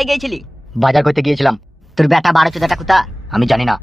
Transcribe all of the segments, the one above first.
কোথায় গিয়েছিলি বাজার করতে গিয়েছিলাম তোর বেটা বারো চোদাটা কোথা আমি জানি না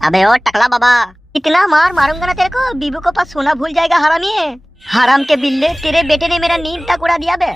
अबे ओ टकला बाबा इतना मार मारूंगा ना तेरे को बीबू को पास सोना भूल जाएगा हरामी है हराम के बिल्ले तेरे बेटे ने मेरा नींद तक उड़ा दिया बे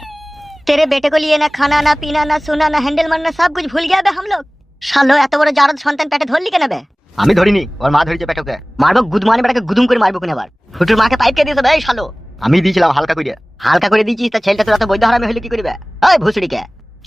तेरे बेटे को लिए ना खाना ना पीना ना सोना ना हैंडल मारना सब कुछ भूल गया बे हम लोग শালো এত বড় জারদ সন্তান পেটে ধরলি কেন বে আমি ধরিনি ওর মা ধরেছে পেটোকে মারবো গুদমানি বেটাকে গুদুম করে মারবো কিনা আবার ফুটুর মাকে পাইপ কে দিয়েছে বে এই শালো আমি দিয়েছিলাম হালকা করে হালকা করে দিয়েছিস তা ছেলেটা তোর এত বৈধ হারামি হইলে কি করবে এই ভুসড়িকে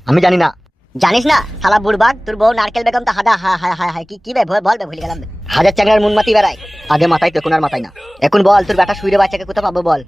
আমি জানি না জানিস না, শালা বুড়বাগ তোর বউ নারকেল বেগম তো হাদা, হা হা হা হা, কি কি বে, বল ভুলে গেলাম হাজার চ্যাংড়ার মুন মাতি বেড়ায়। আগে মাথায় তো এখন আর মাথায় না। এখন বল, তোর বেটা শুইরে বাচ্চাকে কোথা পাবো বল।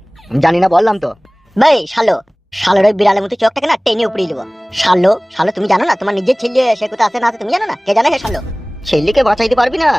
জানি না, বললাম তো। ভাই শালো। শালোর ওই বিড়ালের মতো চোখটাকে না টেনে উপড়ে দেবো। শালো শালো, তুমি জানো না, তোমার নিজের ছেলে, সে কোথায় আছে, না আছে, তুমি জানো না? কে জানে হে শালো? ছেলেকে বাঁচাইতে পারবি না?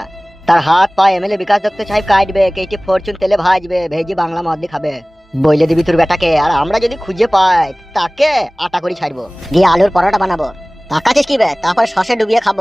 তার হাত পা এমএলএ বিকাশ দত্ত সাহেব কাটবে, কেটে ফরচুন তেলে ভাজবে, ভেজে বাংলা মদ খাবে। বইলে দিবি তোর বেটাকে আর আমরা যদি খুঁজে পাই, তাকে আটা করে ছাড়বো। দিয়ে আলুর পরোটা বানাবো। তাকাছিস কি বে? তারপর সসে ডুবিয়ে খাব।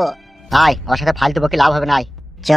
আয় ওর সাথে ফালতু বকে লাভ হবে না আয়। চ।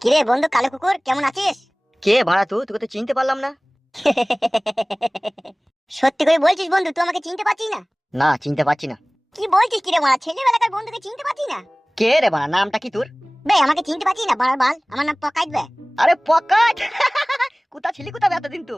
কিরে বন্ধু কালো কুকুর কেমন আছিস? কে ভাড়া তুই? তোকে তো চিনতে পারলাম না। সত্যি করে বলছিস বন্ধু তুই আমাকে চিনতে পারছিস না? না চিনতে পারছি না। কি বলছিস কিরে মারা? ছেলেবেলাকার বন্ধুকে চিনতে পারছিস না? কে রে ভাড়া নামটা কি তোর? বে আমাকে চিনতে পারছিস না? বাল বাল আমার নাম পকাইত বে। আরে পকাট কোথা ছিলি কোথা এতদিন তো?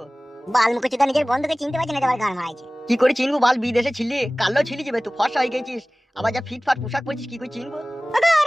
বাল মুখে চুদা নিজের বন্ধুকে চিনতে পারছিস না? আবার গান মারাইছে। কি করে চিনবো বাল? বিদেশে ছিলি কালো ছিলি যাবে তুই ফর্সা হয়ে গেছিস। আবার যা ফিট ফাট পোশাক পরছিস কি করে চিনবো?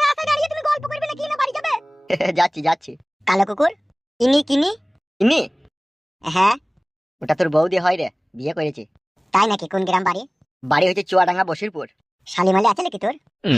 রাস্তায় দাঁড়িয়ে তুমি গল্প করবে না? কি না বাড়ি যাবে? যাচ্ছি যাচ্ছি। কালো কুকুর? ইনি কিনি? ইনি? হ্যাঁ। ওটা তোর বৌদি হয় রে বিয়ে করেছে। তাই নাকি? কোন গ্রাম বাড়ি? বাড়ি হচ্ছে চুয়াডাঙ্গা বসিরপুর। শালিমালি আছে নাকি তোর?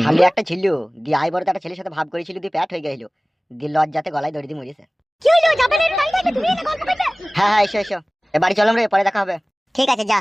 খালি একটা ছিল দিয়ে আই বড় একটা ছেলের সাথে ভাব করেছিল দিয়ে প্যাট হয়ে গেছিল দিয়ে লজ্জাতে গলায় দড়ি দিয়ে মরেছে কি হইল? যাবে না দাঁড়িয়ে থাকলে তুমি? এটা গল্প করবে হ্যাঁ হ্যাঁ এসো এসো। এ বাড়ি চলাম রে পরে দেখা হবে। ঠিক আছে যা।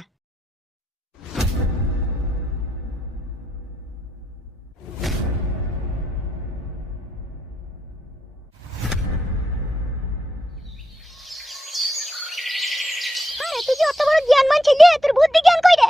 তুই যে অত বড় জ্ঞানমান ছেলে তোর বুদ্ধি জ্ঞান কই রে?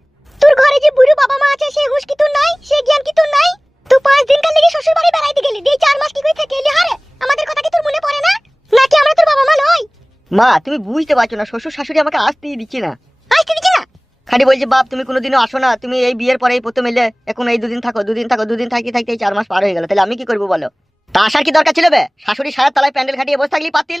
তোর ঘরে যে বুড়ো বাবা মা আছে সে হুশ কি তোর নাই সে জ্ঞান কি তোর নাই তুই পাঁচ দিন কাল লেগে শ্বশুর বাড়ি বেড়াইতে গেলি। দিয়ে চার মাস কি করে থেকে এলি? হারে আমাদের কথা কি তোর মনে পড়ে না? নাকি আমরা তোর বাবা মা নই? মা তুমি বুঝতে পারছ না শ্বশুর শাশুড়ি আমাকে আসতেই দিচ্ছে না। আসতে দিচ্ছি না? খালি বলছে বাপ তুমি কোনোদিনও আসো না। তুমি এই বিয়ের পরে এই প্রথম এলে এখন এই দুদিন থাকো দুদিন থাকো দুদিন থাকতে থাকতে এই চার মাস পার হয়ে গেল। তাহলে আমি কি করব বলো? তা আসার কি দরকার ছিল বে? শাশুড়ি সারা তলায় প্যান্ডেল খাটিয়ে বসে থাকলি পাতিল।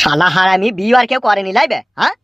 শালা হার আমি বিয়ে আর কেউ করেনি লাইবে হ্যাঁ?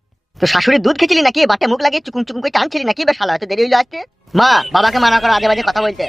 তো শাশুড়ির দুধ খেয়েছিলি নাকি? বাটে মুখ লাগিয়ে চুকুম চুকুম করে টানছিলি নাকি? বে শালা এত দেরি হইল আসতে মা বাবাকে মানা করো আজে বাজে কথা বলতে।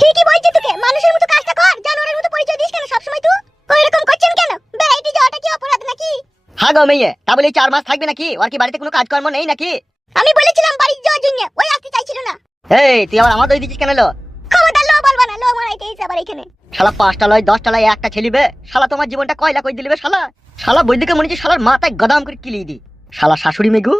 ঠিকই বলছি তোকে মানুষের মতো কাজটা কর। জানোয়ারের মতো পরিচয় দিস কেন সবসময় তুই? ওই রকম করছেন কেন? বেড়াইতে যাওয়াটা কি অপরাধ নাকি? হ্যাঁ গো মেয়ে তা বলে চার মাস থাকবে নাকি? ওর কি বাড়িতে কোনো কাজকর্ম নেই নাকি? আমি বলেছিলাম বাড়ি যাওয়ার জন্য ওই আসতে চাইছিল না। এই তুই আবার আমার দই দিচ্ছিস কেন লো? খবরদার লো বলবা না লো মারাইতে এসে আবার এখানে। শালা পাঁচটা লয় দশটা লয় একটা ছেলিবে শালা তোমার জীবনটা কয়লা কই দিলিবে শালা? শালা বৈদিকে মনে হচ্ছে শালার মাথায় গদাম করে কিলিয়ে দি শালা শাশুড়ি মেঘু?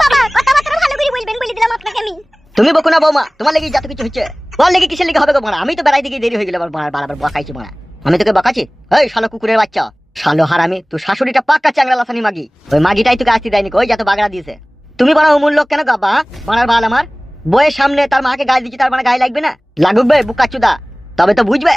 বাবা কথাবার্তা ভালো করে বলবেন বলে দিলাম আপনাকে আমি। তুমি বকো না বৌমা তোমার লেগে যত কিছু হচ্ছে। তোমার লেগে কিসের লেগে হবে গো মারা আমি তো বেড়াই দিকে দেরি হয়ে গেল আবার বাড়াবার বাড়াবার বকাইছি মারা আমি তোকে বকাছি এই শালো কুকুরের বাচ্চা। শালো হারামি তুই শাশুড়িটা পাক্কা চ্যাংরা লাসানি মাগি। ওই মাগিটাই তোকে আসতে দেয়নি ওই যত বাগড়া দিয়েছে। তুমি বানা অমূল লোক কেন গাবা বানার বাল আমার। বইয়ের সামনে তার মাকে গায়ে দিচ্ছি তার মানে গায়ে লাগবে না? লাগুক বে বুকা চুদা তবে তো বুঝবে।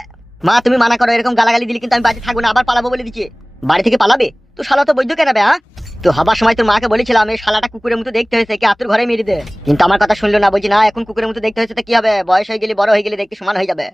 মা তুমি মানা করো এরকম গালাগালি দিলে কিন্তু আমি বাড়িতে থাকব না আবার পালাবো বলে দিচ্ছি। বাড়ি থেকে পালাবে? তো শালা তো বৈধ কেন বে হ্যাঁ? তো হবার সময় তোর মাকে বলেছিলাম এই শালাটা কুকুরের মতো দেখতে হয়েছে কি আপনার ঘরে মেরে দে। কিন্তু আমার কথা শুনলো না বলছি না এখন কুকুরের মতো দেখতে হয়েছে তো কি হবে? বয়স হয়ে গেলে বড় হয়ে গেলে দেখতে সমান হয়ে যাবে।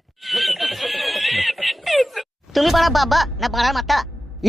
তুমি বাড়া বাবা না বাড়ার মাথা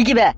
ই কি বে?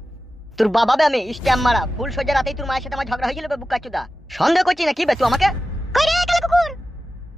তোর বাবা বে আমি স্ট্যাম্প মারা। ফুল সোজা রাতেই তোর মায়ের সাথে আমার ঝগড়া হয়েছিল বুকা চুদা সন্দেহ করছি না কি বে তুই আমাকে? কই রে কুকুর!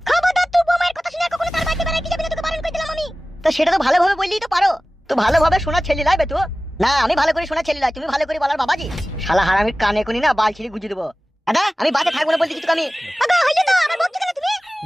খবরদার তুই বোমার কথা শুনে কখনো তার বাড়িতে বেড়াইতে যাবি না তোকে বারণ করে দিলাম আমি। তো সেটা তো ভালোভাবে বললেই তো পারো। তো ভালোভাবে শোনা ছেলে লাইবে তো। না আমি ভালো করে শোনা ছেলে লাই তুমি ভালো করে বলার বাবাজি। শালা হারামির কানে কোনি না বাল ছিঁড়ে গুজে দেবো। দাদা আমি বাসে থাকব না বলতে কিছু আমি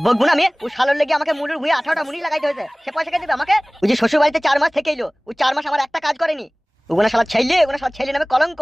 বকবো না আমি। ও শালোর লেগে আমাকে মুড়ের ভুঁয়ে আঠারোটা মুড়ি লাগাইতে হয়েছে। সে পয়সা কে দেবে আমাকে? ওই যে শ্বশুর বাড়িতে চার মাস থেকে এলো। ও চার মাস আমার একটা কাজ করেনি। ওগুলো শালা ছেলে ওগুলো শালা ছেলে নামে কলঙ্ক।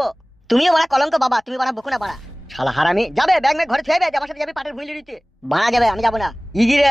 তুমিও বানা কলঙ্ক বাবা তুমি বানা বকো না বাড়া শালা হারামি যাবে ব্যাগ ম্যাগ ঘরে থুয়ে আমার সাথে যাবে পাটের ভুঁইলি দিতে বানা যাবে আমি যাব না। ইগিরে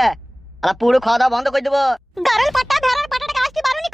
আর পুরো খাওয়া দাওয়া বন্ধ করে দেবো। গারল পাটা ভেড়ার পাটাটাকে আসতে বারণই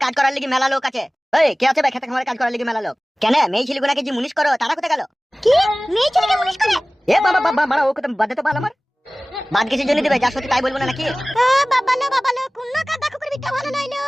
কাজ করার করো কি? বাদে ভালো বাদ কিছু জন্য দিবে যা সত্যি তাই বলব না নাকি? বাবা লো বাবা কাজ দেখো করবি ভালো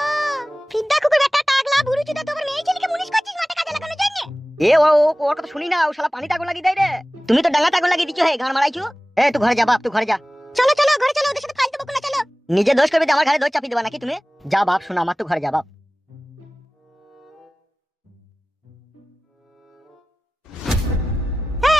এ ও ওর কথা শুনি না ও শালা পানি তাগুন লাগি দেয় রে। তুমি তো ডাঙ্গা তাগুন লাগি দিছো হে গান মারাইছো? এ তুই ঘরে যা বাপ তুই ঘরে যা। চলো চলো ঘরে চলো ওদের সাথে ফালতু চলো। নিজে দোষ করবে আমার ঘরে দোষ চাপিয়ে দেবা নাকি তুমি? যা বাপ শোনা আমার তো ঘরে যা বাপ।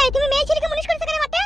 এই তুমি মেয়ে ছেলেকে মুনিশ করেছ কেন মাঠে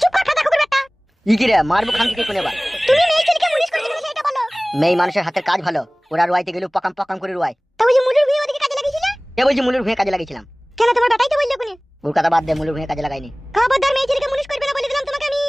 চুপ কর কাদা কুকুর বেটা ই কি রে মারবো খান থেকে কোনে তুমি মেয়ে ছেলেকে মুনিশ করেছ কেন সেটা বলো। মেয়ে মানুষের হাতের কাজ ভালো। ওরা রুয়াইতে গেলে পকাম পকাম করে রুয়াই তা ওই যে মুলুর বিয়ে ওদিকে কাজে লাগিয়েছিলে এ বলছি মুলুর ভুঁয়ে কাজে লাগিয়েছিলাম। কেন তোমার বেটাই তো বলল কোনে? ওর কথা বাদ দে মুলুর ভুঁয়ে কাজে লাগাইনি। খবরদার মেয়ে ছেলেকে মুনিশ করবে না বলে দিলাম তোমাকে আমি।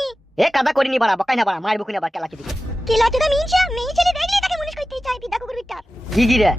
এ কাদা করিনি বাড়া বকাই না বাড়া মারবো কিনা বার কেলাকি দিকে কি লাটি তো মিনছে মেয়ে ছেলে দেখলে তাকে মুনিশ করতে চাই ফিদা কুকুর বিটা ই কি রে?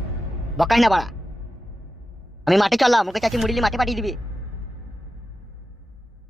বকাই না বাড়া। আমি মাঠে চললাম ওকে চাচি মুড়িলি মাঠে পাঠিয়ে দিবি।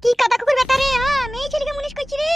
কি কাদা কুকুর বেটা রে? হ্যাঁ মেয়ে ছেলেকে মুনিশ করছি রে।